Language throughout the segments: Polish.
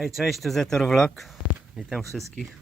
Hej, cześć, tu Zetor Vlog. Witam wszystkich.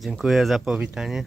Dziękuję za powitanie.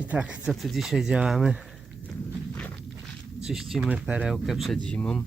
I tak, co tu dzisiaj działamy? Czyścimy perełkę przed zimą.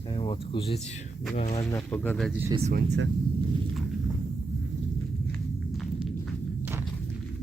Chciałem odkurzyć. Była ładna pogoda, dzisiaj słońce.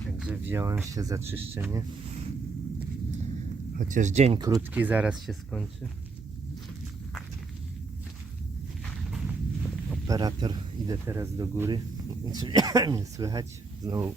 Także wziąłem się za czyszczenie. Chociaż dzień krótki, zaraz się skończy. Operator, idę teraz do góry. Nie słychać? Znowu.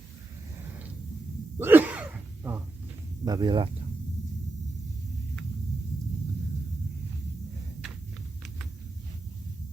O, babie lata.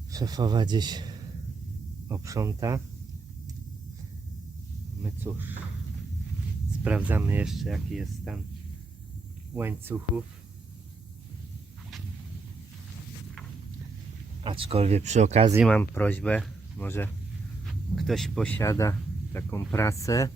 Szefowa gdzieś oprząta. My cóż, sprawdzamy jeszcze jaki jest stan łańcuchów. Aczkolwiek przy okazji mam prośbę, może ktoś posiada taką prasę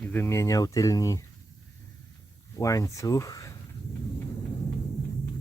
i wymieniał tylni łańcuch,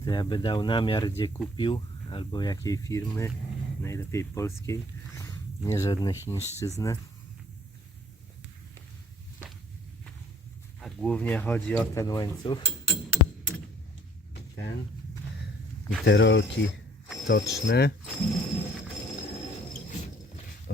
to ja by dał namiar gdzie kupił albo jakiej firmy, najlepiej polskiej, nie żadne chińszczyzny. A głównie chodzi o ten łańcuch. Ten. I te rolki toczne.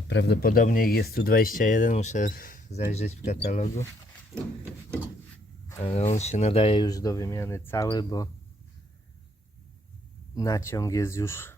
Prawdopodobnie jest tu 21, muszę zajrzeć w katalogu. Ale on się nadaje już do wymiany cały, bo naciąg jest już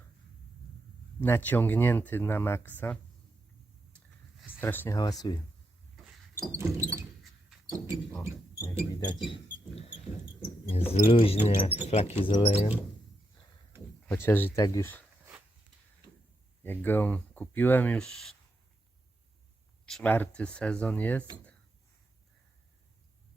naciągnięty na maksa. Strasznie hałasuje. O, jak widać jest luźnie jak flaki z olejem. Chociaż i tak już jak go kupiłem już czwarty sezon jest.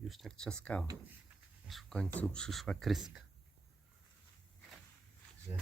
Już tak trzaskało. Aż w końcu przyszła kryska. Że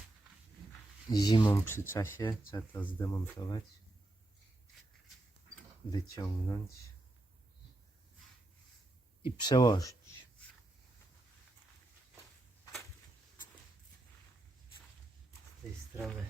zimą przy czasie trzeba to zdemontować. Wyciągnąć i przełożyć. Z tej strony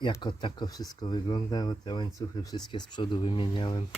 jako tako wszystko wygląda, bo te łańcuchy wszystkie z przodu wymieniałem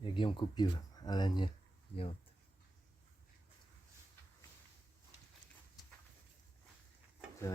jak ją kupiłem, ale nie, nie o tym. To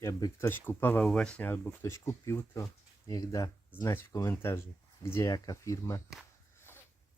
jakby ktoś kupował właśnie albo ktoś kupił, to niech da znać w komentarzu, gdzie jaka firma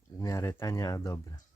w miarę tania, a dobra.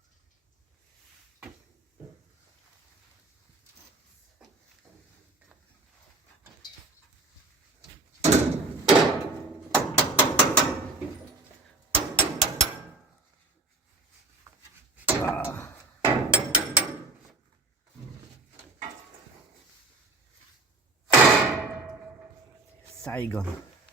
Saigon.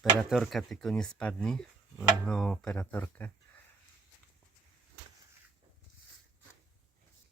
Operatorka tylko nie spadnie. No, operatorkę.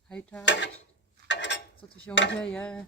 Hej, cześć. Co tu się dzieje?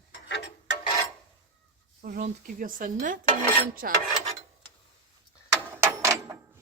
Porządki wiosenne? To nie ten czas.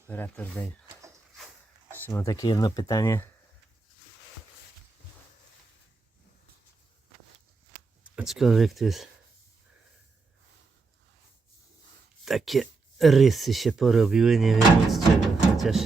Operator daj. Jeszcze mam takie jedno pytanie. Aczkolwiek to jest takie rysy się porobiły, nie wiem od czego, chociaż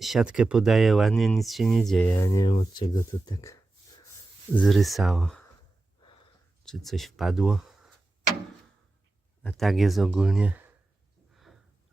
siatkę podaje ładnie, nic się nie dzieje, ja nie wiem od czego to tak zrysało. Czy coś wpadło? A tak jest ogólnie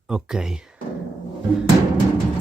okej.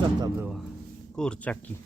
Co to było? Kurczaki.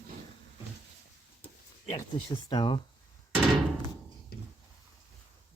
Jak to się stało?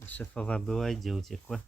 Szefowa była i gdzie uciekła?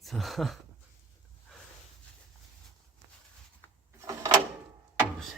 Co? Dobrze.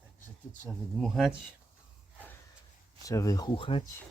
Także tu trzeba wydmuchać. Trzeba wychuchać.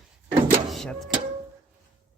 Siatka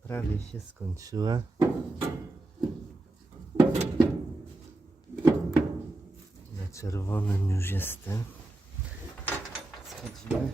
prawie się skończyła. Na czerwonym już jestem. Schodzimy.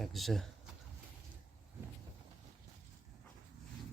Także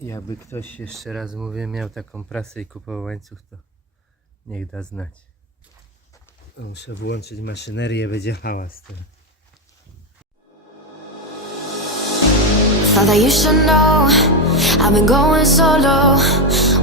Jakby ktoś jeszcze raz mówię miał taką prasę i kupował łańcuch, to niech da znać. Muszę włączyć maszynerię, będzie hałas. Thought that you should know I've been going solo.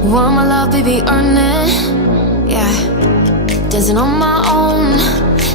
Want my love, baby, earn it. Yeah. Dancing on my own.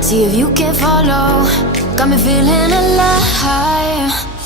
See if you can follow. Got me feeling alive.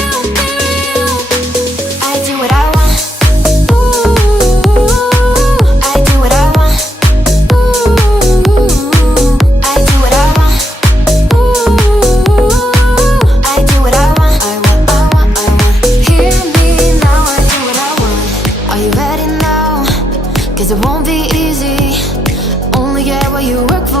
work for